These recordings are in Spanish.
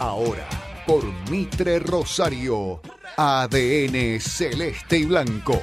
Ahora, por Mitre Rosario, ADN Celeste y Blanco.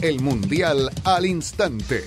El Mundial al instante,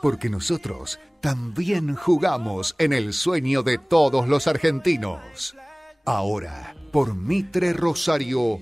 porque nosotros también jugamos en el sueño de todos los argentinos. Ahora, por Mitre Rosario,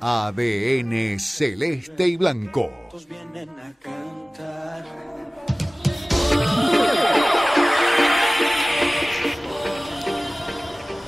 ADN Celeste y Blanco.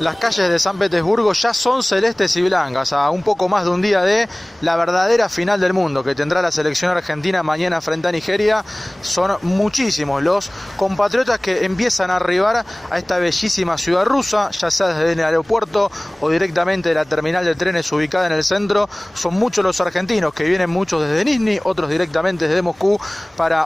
Las calles de San Petersburgo ya son celestes y blancas, a un poco más de un día de la verdadera final del mundo que tendrá la selección argentina mañana frente a Nigeria. Son muchísimos los compatriotas que empiezan a arribar a esta bellísima ciudad rusa, ya sea desde el aeropuerto o directamente de la terminal de trenes ubicada en el centro. Son muchos los argentinos que vienen muchos desde Nizhny, otros directamente desde Moscú, para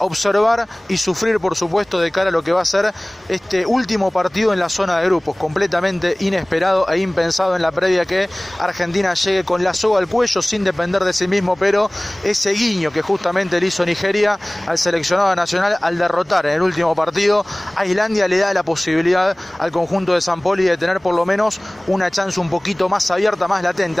observar y sufrir, por supuesto, de cara a lo que va a ser este último partido en la zona de grupos, completamente inesperado e impensado en la previa que Argentina llegue con la soga al cuello sin depender de sí mismo, pero ese guiño que justamente le hizo Nigeria al seleccionado nacional al derrotar en el último partido a Islandia le da la posibilidad al conjunto de San Poli de tener por lo menos una chance un poquito más abierta, más latente.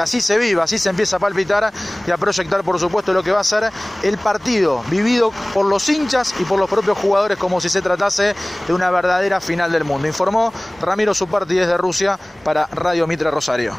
Así se viva, así se empieza a palpitar y a proyectar por supuesto lo que va a ser el partido vivido por los hinchas y por los propios jugadores como si se tratase de una verdadera final del mundo. Informó Ramiro Suparti desde Rusia para Radio Mitra Rosario.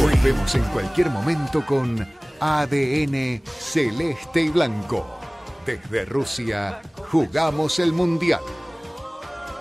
Volvemos en cualquier momento con ADN Celeste y Blanco. Desde Rusia jugamos el Mundial.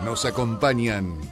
Nos acompañan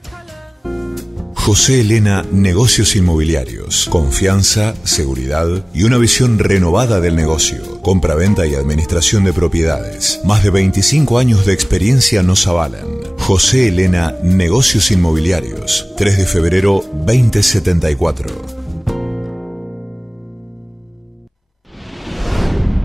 José Elena Negocios Inmobiliarios. Confianza, seguridad y una visión renovada del negocio. Compra-venta y administración de propiedades. Más de 25 años de experiencia nos avalan. José Elena Negocios Inmobiliarios. 3 de febrero 2074.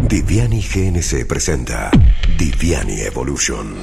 Diviani GNC presenta Diviani Evolution.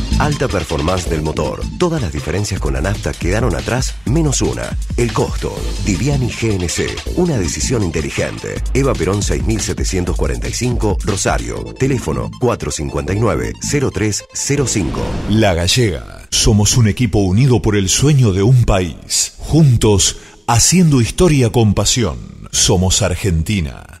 Alta performance del motor. Todas las diferencias con la nafta quedaron atrás, menos una. El costo. Diviani GNC. Una decisión inteligente. Eva Perón 6745, Rosario. Teléfono 459-0305. La Gallega. Somos un equipo unido por el sueño de un país. Juntos, haciendo historia con pasión. Somos Argentina.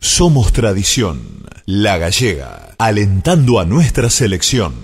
Somos tradición. La Gallega. Alentando a nuestra selección.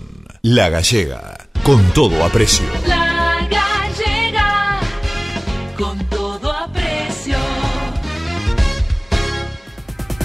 La Gallega. Con todo aprecio. La gallega, con todo aprecio.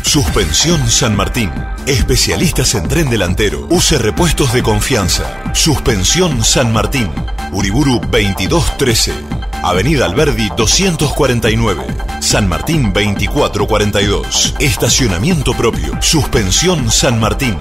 Suspensión San Martín. Especialistas en tren delantero. Use repuestos de confianza. Suspensión San Martín. Uriburu 2213. Avenida Alberdi 249. San Martín 2442. Estacionamiento propio. Suspensión San Martín.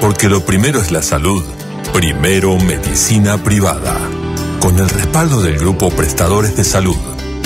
Porque lo primero es la salud. Primero Medicina Privada. Con el respaldo del Grupo Prestadores de Salud.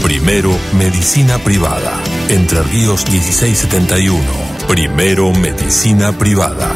Primero Medicina Privada. Entre Ríos 1671. Primero Medicina Privada.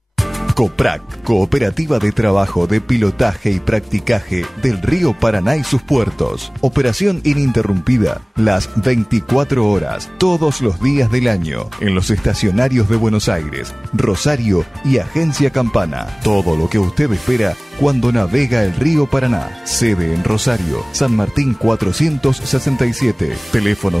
COPRAC, Cooperativa de Trabajo de Pilotaje y Practicaje del Río Paraná y sus puertos. Operación ininterrumpida, las 24 horas, todos los días del año, en los estacionarios de Buenos Aires, Rosario y Agencia Campana. Todo lo que usted espera cuando navega el río Paraná. Sede en Rosario, San Martín 467, teléfono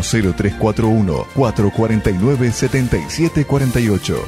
0341 449 7748,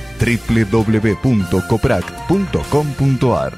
www.coprac.com.ar.